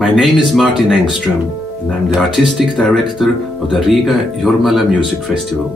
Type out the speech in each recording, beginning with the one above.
My name is Martin Engström, and I'm the artistic director of the Riga Jurmala Music Festival.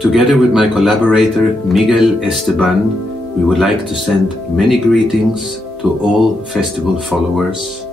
Together with my collaborator Miguel Esteban, we would like to send many greetings to all festival followers,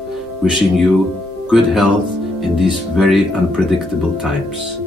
wishing you good health in these very unpredictable times.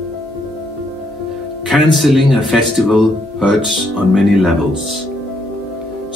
Canceling a festival hurts on many levels.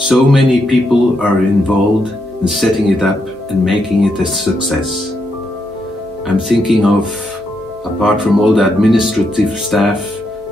So many people are involved in setting it up and making it a success. I'm thinking of, apart from all the administrative staff,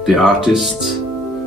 the artists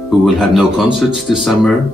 who will have no concerts this summer,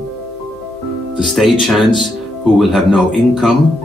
the stagehands who will have no income,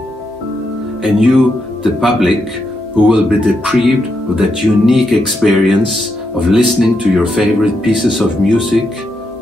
and you, the public, who will be deprived of that unique experience of listening to your favorite pieces of music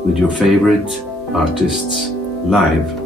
with your favorite artists live.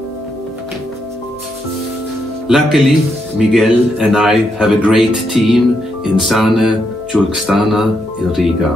Luckily, Miguel and I have a great team in Zane Čulkstēna in Riga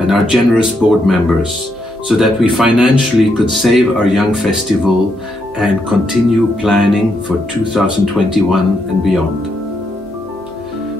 and our generous board members so that we financially could save our young festival and continue planning for 2021 and beyond.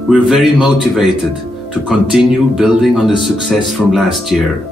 We're very motivated to continue building on the success from last year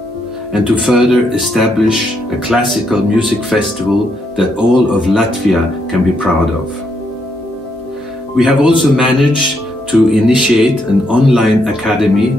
and to further establish a classical music festival that all of Latvia can be proud of. We have also managed to initiate an online academy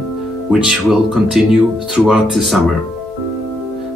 which will continue throughout the summer.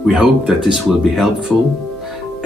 We hope that this will be helpful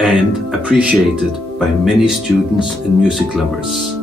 and appreciated by many students and music lovers.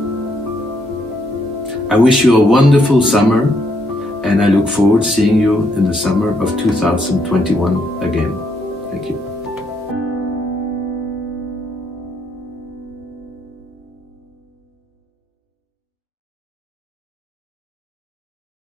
I wish you a wonderful summer and I look forward to seeing you in the summer of 2021 again. Thank you.